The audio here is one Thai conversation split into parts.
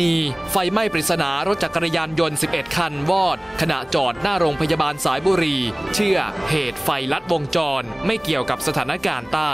ณี ไฟไหม้ปริศนารถจักรยานยนต์ 11 คัน วอด ขณะจอดหน้าโรงพยาบาลสายบุรี เชื่อเหตุไฟลัดวงจร ไม่เกี่ยวกับสถานการณ์ใต้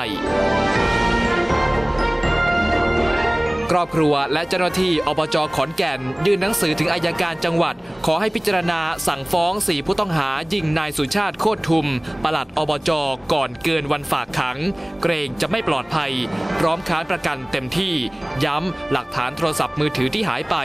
ครอบครัวและเจ้าหน้าที่อบจขอนแก่น ยื่นหนังสือถึงอายการจังหวัด ขอให้พิจารณาสั่งฟ้องสี่ผู้ต้องหายิงนายสุชาติโคตรทุม ปลัดอบจก่อนเกินวันฝากขัง เกรงจะไม่ปลอดภัย พร้อมค้านประกันเต็มที่ ย้ำหลักฐานโทรศัพท์มือถือที่หายไป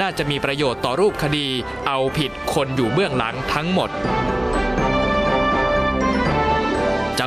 น่าจะมีประโยชน์ต่อรูปคดี เอาผิดคนอยู่เบื้องหลังทั้งหมด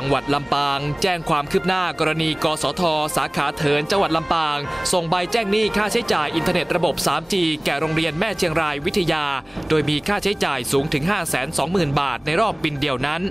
จังหวัดลำปาง แจ้งความคืบหน้ากรณี กสท สาขาเถินจังหวัดลำปาง ส่งใบแจ้งหนี้ค่าใช้จ่ายอินเทอร์เน็ตระบบ 3G แก่โรงเรียนแม่เชียงรายวิทยา โดยมีค่าใช้จ่ายสูงถึง 520,000 บาทในรอบปีเดียวนั้น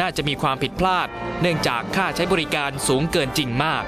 น่าจะมีความผิดพลาด เนื่องจากค่าใช้บริการสูงเกินจริงมาก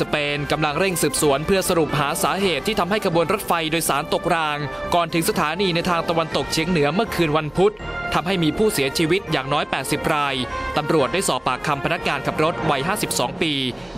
สเปนกำลังเร่งสืบสวนเพื่อสรุปหาสาเหตุที่ทำให้ขบวนรถไฟโดยสารตกราง ก่อนถึงสถานีในทางตะวันตกเฉียงเหนือเมื่อคืนวันพุธทำให้มีผู้เสียชีวิตอย่างน้อย 80 รายตำรวจได้สอบปากคำพนักงานขับรถวัย 52 ปี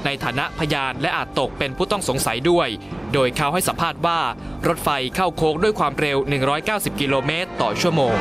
ในฐานะพยานและอาจตกเป็นผู้ต้องสงสัยด้วย โดยเขาให้สัมภาษณ์ว่า รถไฟเข้าโค้งด้วยความเร็ว 190 กิโลเมตรต่อชั่วโมง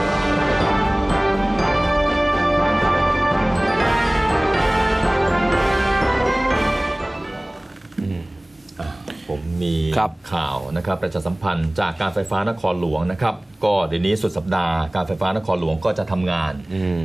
มมีครับข่าวนะครับประชาสัมพันธ์จากการไฟฟ้านครหลวงนะครับ ก็เดี๋ยวนี้สุดสัปดาห์การไฟฟ้านครหลวงก็จะทำงาน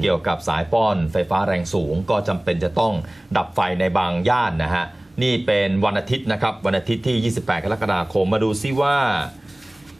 เกี่ยวกับสายป้อนไฟฟ้าแรงสูง ก็จำเป็นจะต้องดับไฟในบางย่านนะฮะนี่เป็นวันอาทิตย์นะครับวันอาทิตย์ที่ 28 กรกฎาคมมาดูซิว่า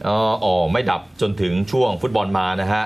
เอออ๋อไม่ดับจนถึงช่วงฟุตบอลมานะฮะ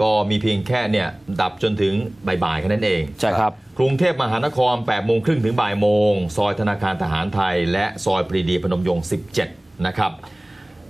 ก็มีเพียงแค่เนี่ยดับจนถึงบ่ายๆแค่นั้นเองใช่ครับ กรุงเทพมหานคร8โมงครึ่งถึงบ่ายโมง ซอยธนาคารทหารไทย และซอยปรีดีพนมยงค์17 นะครับ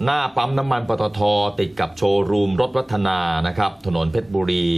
หน้าปั๊มน้ำมันปตทติดกับโชว์รูมรถวัฒนานะครับ ถนนเพชรบุรี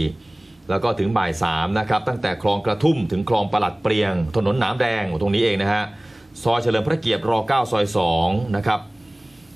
แล้วก็ถึงบ่าย3นะครับ ตั้งแต่คลองกระทุ่มถึงคลองประหลัดเปรียง ถนนหนามแดงตรงนี้เองนะฮะ ซอยเฉลิมพระเกียรติร9ซอย2นะครับ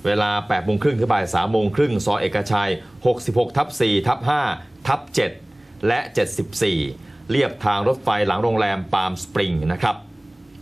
เวลา8โมงครึ่งถึงบ่าย3โมงครึ่งซอยเอกชัย 66ทับ4ทับ5ทับ7และ 74 เรียบทางรถไฟหลังโรงแรมปาล์มสปริงนะครับ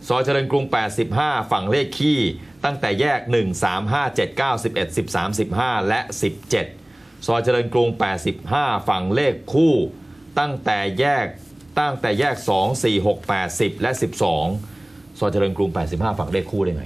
ซอยเจริญกรุง 85 ฝั่งเลขขี้ ตั้งแต่แยก 1 3 5 7 9 11 13 15 และ 17 ซอยเจริญกรุง 85 ฝั่งเลขคู่ ตั้งแต่แยกตั้งแต่แยก 2 4 6 8 10 และ 12 ซอยเจริญกรุง 85 ฝั่งเลขคู่ได้ไหม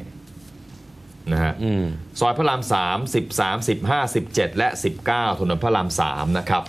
นะฮะอืมซอยพระราม 3 13 15 17 และ 19 ถนนพระราม 3 นะครับ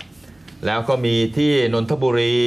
แล้วก็มีที่นนทบุรี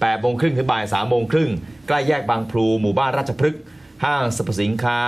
8โมงครึ่งถึงบ่าย3โมงครึ่งใกล้แยกบางพลูหมู่บ้านราชพฤกษ์ห้างสรรพสินค้า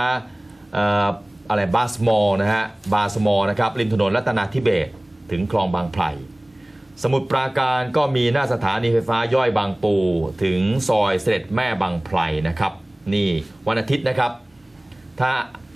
อะไรบาสมอลนะฮะบาสมอลนะครับริมถนนรัตนาธิเบศถึงคลองบางไผ่สมุทรปราการก็มีหน้าสถานีไฟฟ้าย่อยบางปู ถึงซอยเสด็จแม่บางไพรนะครับ นี่วันอาทิตย์นะครับ ถ้า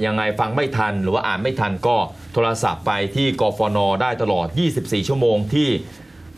ยังไงฟังไม่ทันหรือว่าอ่านไม่ทันก็โทรศัพท์ไปที่กฟนได้ตลอด 24 ชั่วโมงที่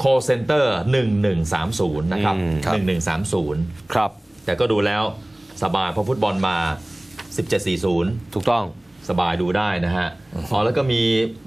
call center 1130 นะครับ อืมครับ 1130 ครับ แต่ก็ดูแล้วสบายเพราะฟุตบอลมา 1740 ถูกต้อง สบายดูได้นะฮะอ๋อแล้วก็มี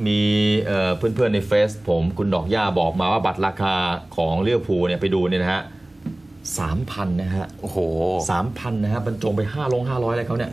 มีเอ่อเพื่อนๆในเฟซผมคุณดอกย่าบอกมาว่าบัตรราคาของเลี้ยวภูลเนี่ยไปดูเนี่ยนะฮะสามพันนะฮะโอ้โหสามพันนะฮะบรรจงไปห้าลงห้าร้อยอะไรเขาเนี่ย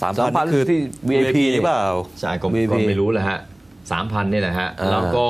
สามสามพัพันนคือ ที่ VIP หรือเปล่า ใช่ก็ VIP ก็ไม่รู้แหละฮะสามพันนี่แหละฮะ อ่า แล้วก็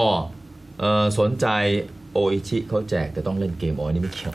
เอ่อสนใจ โออิชิเขาแจกแต่ต้องเล่นเกมอ๋ออันนี่ไม่เกี่ยว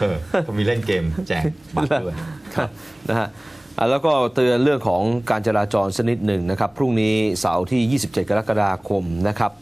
เออเขามีเล่นเกมแจกบัตรด้วยครับนะฮะอะแล้วก็เตือนเรื่องของการจราจรสกนิดหนึ่งนะครับ พรุ่งนี้เสาร์ที่ 27 กรกฎาคมนะครับ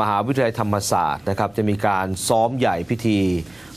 มหาวิทยาลัยธรรมศาสตร์นะครับ จะมีการซ้อมใหญ่พิธี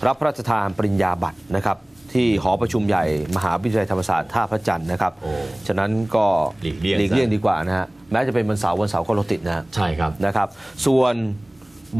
รับพระราชทานปริญญาบัตรนะครับ ที่หอประชุมใหญ่มหาวิทยาลัยธรรมศาสตร์ท่าพระจันทร์นะครับโอ้ฉะนั้นก็หลีกเลี่ยงหลีกเลี่ยงดีกว่านะฮะแม้จะเป็นวันเสาร์วันเสาร์ก็รถติดนะฮะใช่ครับนะครับ ส่วน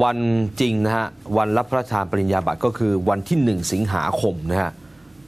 วันจริงนะฮะวันรับพระราชทานปริญญาบัตรก็คือวันที่ 1 สิงหาคมนะฮะ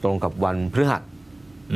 ตรงกับวันพฤหัส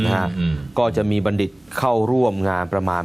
นะฮะอืมอืมก็จะมีบัณฑิตเข้าร่วมงานประมาณ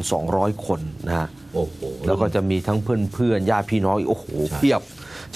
8,200 คนนะฮะโอ้โหแล้วก็จะมีทั้งเพื่อนๆญาติพี่น้องอีกโอ้โหใช่เพียบ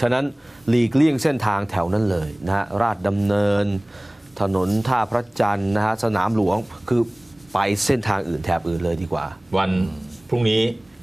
ฉะนั้นหลีกเลี่ยงเส้นทางแถวนั้นเลยนะฮะราชดำเนิน ถนนท่าพระจันทร์นะฮะสนามหลวงคือไปเส้นทางอื่นแถบอื่นเลยดีกว่า วันพรุ่งนี้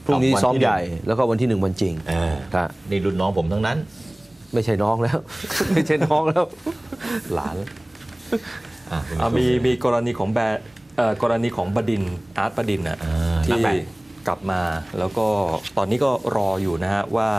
พรุ่งนี้กับวันซ้อมที่ใหญ่นึ่งแล้วก็วันที่หนึ่งวันจริงอ่าครับนี่รุ่นน้องผมทั้งนั้น ไม่ใช่น้องแล้ว ไม่ใช่น้องแล้ว หลานอะคุณอะผู้ชมีมีกรณีของแบรนด์เอ่อกรณีของบดินทร์อาร์ตบดินทร์น่ะอ่านัที่กแบดกลับมาแล้วก็ตอนนี้ก็รออยู่นะฮะว่า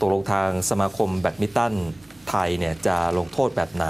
ตกลงทางสมาคมแบดมินตันไทยเนี่ยจะลงโทษแบบไหน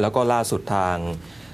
แล้วก็ล่าสุดทาง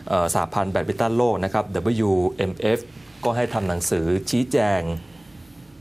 เอ่อสหพันธ์แบดมินตันโลกนะครับ BWF ก็ให้ทำหนังสือชี้แจง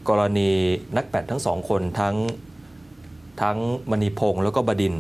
กรณีนักแบดทั้งสองคนทั้งทั้งมณีพงษ์แล้วก็บดินทร์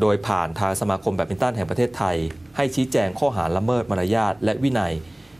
โดยผ่านทางสมาคมแบดมินตันแห่งประเทศไทย ให้ชี้แจงข้อหาละเมิดมารยาทและวินัย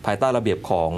ภายใต้ระเบียบของ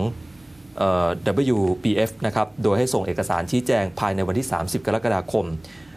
ออ WPF นะครับ โดยให้ส่งเอกสารชี้แจงภายในวันที่ 30 กรกฎาคม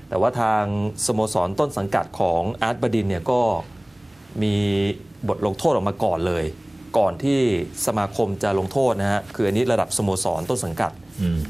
แต่ว่าทางสโมสรต้นสังกัดของอาร์ตบดินทร์เนี่ยก็มีบทลงโทษออกมาก่อนเลย ก่อนที่สมาคมจะลงโทษนะฮะ คืออันนี้ระดับสโมสรต้นสังกัด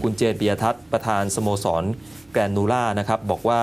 คุณเจนปียทัศน์ประธานสโมสรแกรนนูล่านะครับบอกว่า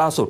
ล่าสุด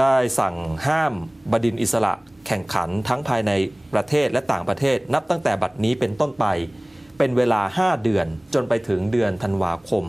ได้สั่งห้ามบดินอิสระแข่งขันทั้งภายในประเทศและต่างประเทศ นับตั้งแต่บัดนี้เป็นต้นไป เป็นเวลา 5 เดือนจนไปถึงเดือนธันวาคม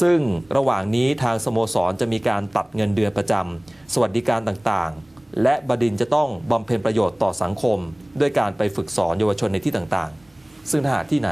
ซึ่งระหว่างนี้ทางสโมสรจะมีการตัดเงินเดือนประจำสวัสดิการต่างๆ และบดินจะต้องบำเพ็ญประโยชน์ต่อสังคม ด้วยการไปฝึกสอนเยาวชนในที่ต่างๆ ซึ่งถ้าหากที่ไหน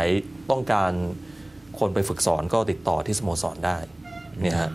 ต้องการคนไปฝึกสอนก็ติดต่อที่สโมสรได้เนี่ยฮะ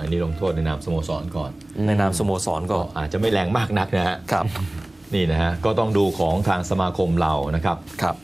อันนี้ลงโทษในนามสโมสรก่อน ในนามสโมสรก็ก็อาจจะไม่แรงมากนักนะฮะครับนี่นะฮะก็ต้องดูของทางสมาคมเรานะครับครับ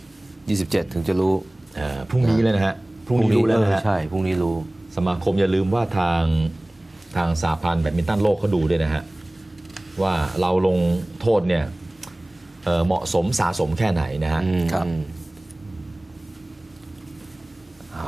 27 ถึงจะรู้เอ่อพรุ่งนี้เลยนะฮะพรุ่งนี้รู้แล้วนะฮะเออใช่พรุ่งนี้รู้สมาคมอย่าลืมว่าทางทางสาพันธ์แบดมินตันโลกเขาดูด้วยนะฮะว่าเราลงโทษเนี่ยเอ่อเหมาะสมสะสมแค่ไหนนะฮะ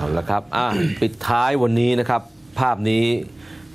อืมครับอืมเอาละครับอะปิดท้ายวันนี้นะครับ ภาพนี้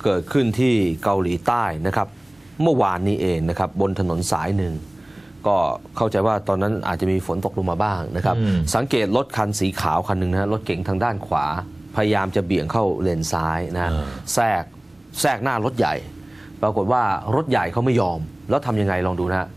เกิดขึ้นที่เกาหลีใต้นะครับ เมื่อวานนี้เองนะครับ บนถนนสายหนึ่ง ก็เข้าใจว่าตอนนั้นอาจจะมีฝนตกลงมาบ้างนะครับอืมสังเกตรถคันสีขาวคันหนึ่งนะฮะรถเก๋งทางด้านขวา พยายามจะเบี่ยงเข้าเลนซ้ายนะฮะแทรกแทรกหน้ารถใหญ่ ปรากฏว่ารถใหญ่เขาไม่ยอม แล้วทำยังไงลองดูนะฮะ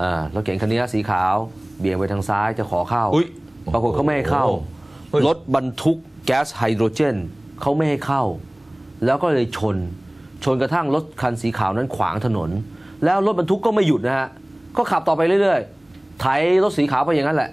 อ่ารถเก๋งคันนี้สีขาว เบี่ยงไปทางซ้ายจะขอเข้าอุ๊ยปรากฏเขาไม่ให้เข้าเฮ้ย รถบรรทุกแก๊สไฮโดรเจนเขาไม่ให้เข้า แล้วก็เลยชน ชนกระทั่งรถคันสีขาวนั้นขวางถนน แล้วรถบรรทุกก็ไม่หยุดนะฮะก็ขับต่อไปเรื่อยๆไถรถสีขาวไปอย่างนั้นแหละ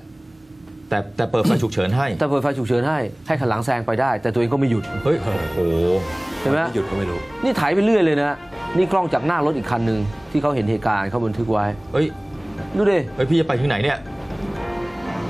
แต่แต่เปิดไฟฉุกเฉินให้ แต่เปิดไฟฉุกเฉินให้ให้ขันหลังแซงไปได้ แต่ตัวเองก็ไม่หยุดเฮ้ยโอ้โหเห็นไหมไม่หยุดก็ไม่รู้นี่ไถไปเรื่อยเลยนะนี่กล้องจากหน้ารถอีกคันหนึ่งที่เขาเห็นเหตุการณ์เขาบันทึกไว้เฮ้ยดูดิเฮ้ยพี่จะไปที่ไหนเนี่ย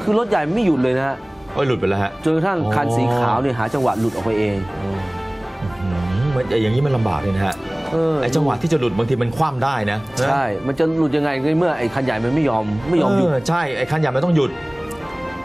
คือรถใหญ่ไม่หยุดเลยนะ ฮะเฮ้ยหลุดไปแล้วฮะ จนกระทั่งคันสีขาวเนี่ยหาจังหวะหลุดออกไปเองอืมมันอย่างนี้มันลำบากเลยนะฮะเออไอ้จังหวะที่จะหลุดบางทีมันคว่ำได้นะ ใช่ มันจะหลุดยังไงในเมื่อไอ้คันใหญ่มันไม่ยอมไม่ยอมหยุดเใช่ไอ้คันใหญ่มันต้องหยุด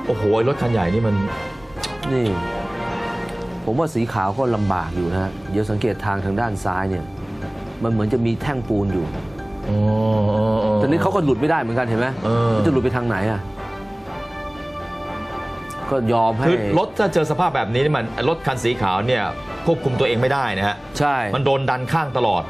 โอ้โหไอ้รถคันใหญ่นี่มันนี่ ผมว่าสีขาวก็ลำบากอยู่นะฮะเดี๋ยวสังเกตทางทางด้านซ้ายเนี่ย มันเหมือนจะมีแท่งปูนอยู่อ๋ออ๋ออ๋อแต่นี้เขาก็หลุดไม่ได้เหมือนกันเห็นไหมเออมันจะหลุดไปทางไหนอะ ก็ยอมให้ คือรถถ้าเจอสภาพแบบนี้นี่มันรถคันสีขาวเนี่ยควบคุมตัวเองไม่ได้นะฮะใช่ มันโดนดันข้างตลอด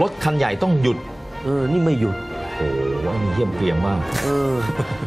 รถคันใหญ่ต้องหยุด เออ นี่ไม่หยุด โอ้โหอันนี้เยี่ยมเกรียมมากเออ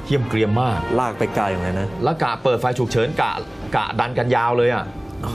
เยี่ยมเกรียมมาก ลากไปไกลอย่างไรนะ แล้วกะเปิดไฟฉุกเฉินกะกะดันกันยาวเลยอะอื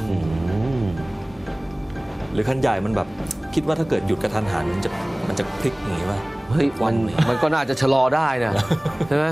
มหรือคันใหญ่มันแบบคิดว่าถ้าเกิดหยุดกระทันหันมันจะมันจะพลิกอย่างนี้ป่ะเฮ้ยมันวันนี้มันก็น่าจะชะลอได้นะใช่ไหม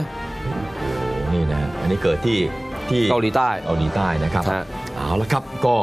นี่นะฮะ อันนี้เกิดที่ที่เกาหลีใต้เกาหลีใต้นะครับฮะ เอาละครับก็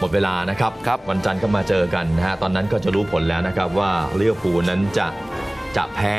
หมดเวลานะครับครับ วันจันทร์ก็มาเจอกันนะฮะตอนนั้นก็จะรู้ผลแล้วนะครับว่าลิเวอร์พูลนั้นจะจะแพ้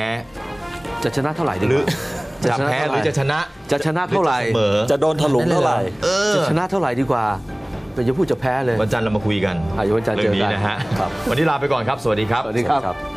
จะชนะเท่าไหร่ดีหรืกอว่า จะแพ้หรือจะชนะจะชนะเท่าไหร่รือจะเสมอจะโดนถลุงเท่าไหร่ เออจะชนะเท่าไหร่ดีกว่าแต่จะพูดจะแพ้เลยวันจันทร์เรามาคุยกันอะเดี๋ยววันจันทร์เจอกันเรื่องนี้นะฮะครับ วันนี้ลาไปก่อนครับ สวัสดีครับ สวัสดีครับ